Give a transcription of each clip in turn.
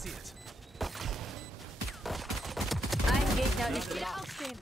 platziert. Ein Gegner nicht wieder aufstehen.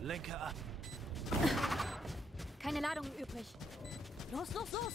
Lenke ab. Keine Ladung übrig. Los, los, los!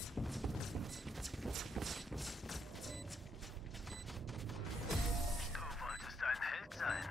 Du wolltest ein Held sein.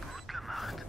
Gut gemacht.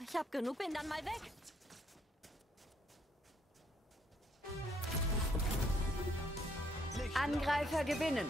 Ich hab genug, bin dann mal weg. Angreifer gewinnen.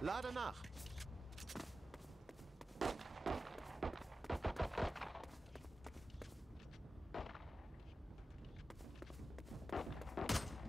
Lade nach.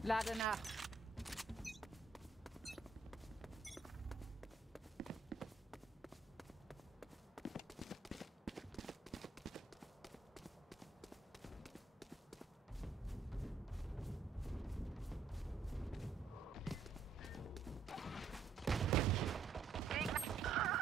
Lade nach.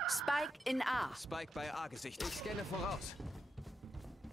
Spike in A. Spike bei A gesichtet. Ich scanne voraus.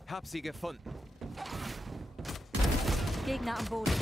Hab sie gefunden. Gegner am Boden.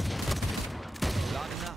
Lade nach.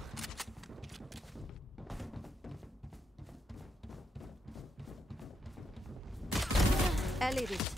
Erledigt.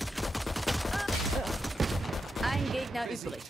Ein Gegner übrig.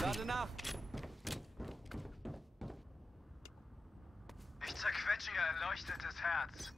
Lade nach. Ich zerquetsche ihr erleuchtetes Herz.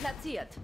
Platziert.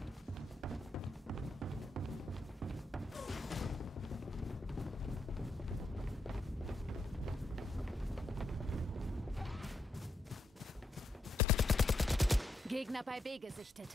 Gegner bei B gesichtet.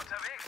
Unterwegs.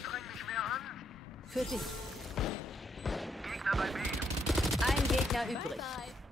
Streng mich mehr an. Für dich. Gegner bei B. Ein Gegner übrig. Oh,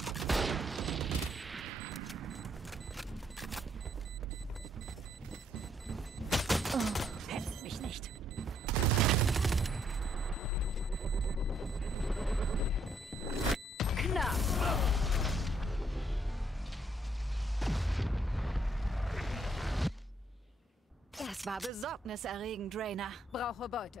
War besorgniserregend, Rainer. Brauche Beute.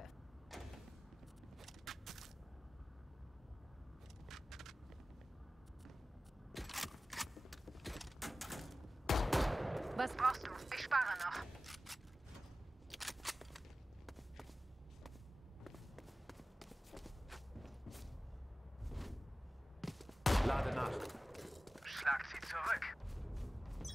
Was Brauchst du? Ich spare noch. Lade nach. Schlag sie zurück.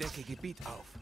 Decke Gebiet auf.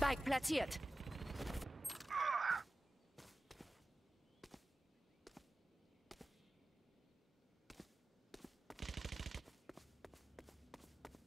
Spike platziert.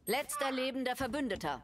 Letzter lebender Verbündeter.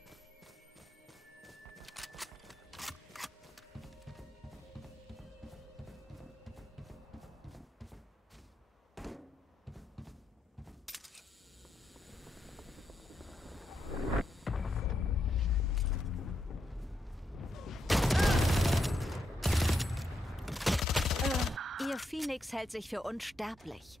Phoenix hält sich für unsterblich.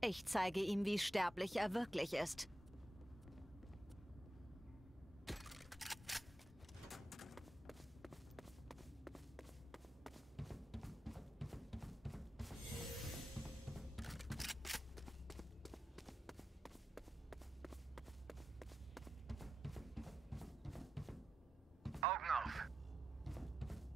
Ich zeige ihm, wie sterblich er wirklich ist.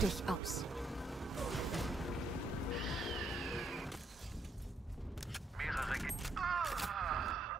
Dich aus. Ah!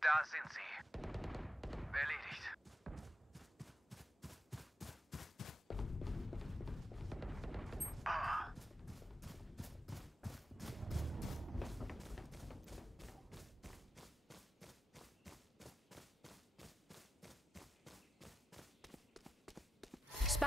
Da sind sie. Erledigt.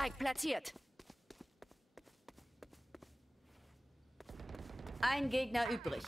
Spike platziert. Ein Gegner übrig.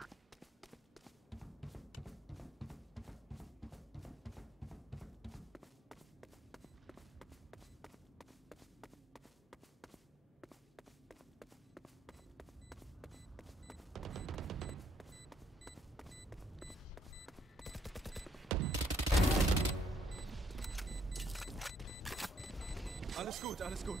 Alles gut, alles gut.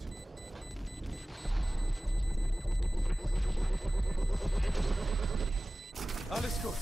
Alles gut.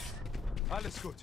Alles gut.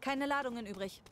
Keine Ladungen übrig.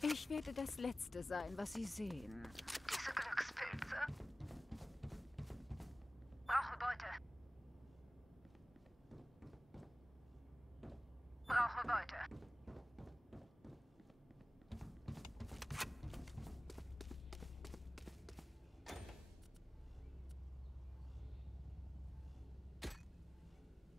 Ich werde das Letzte sein, was Sie sehen.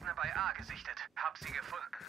Gegner bei A gesichtet. Hab sie gefunden.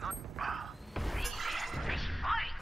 Not oh. Sie werden sich freuen.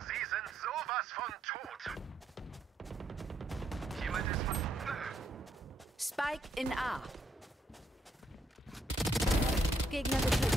Sie sind sowas von tot. Jemand ist von... Spike in A. Gegner getötet.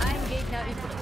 Ein Gegner übrig.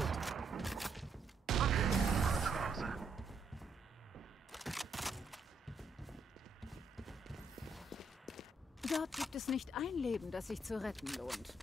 Dort gibt es nicht ein Leben, das sich zu retten lohnt.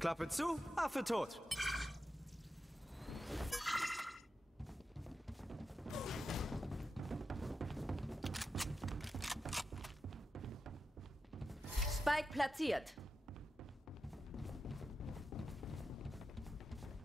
Klappe zu, Affe tot. Spike platziert.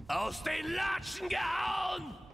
Aus den Latschen gehauen!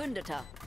Verbündeter.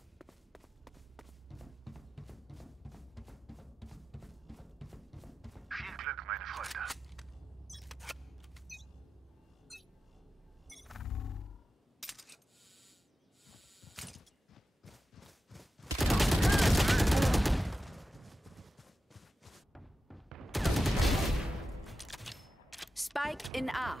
Spike in A.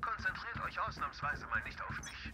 Konzentriert euch ausnahmsweise mal nicht auf mich.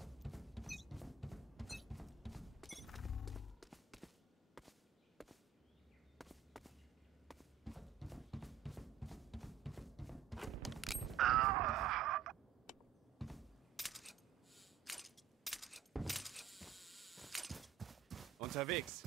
Unterwegs.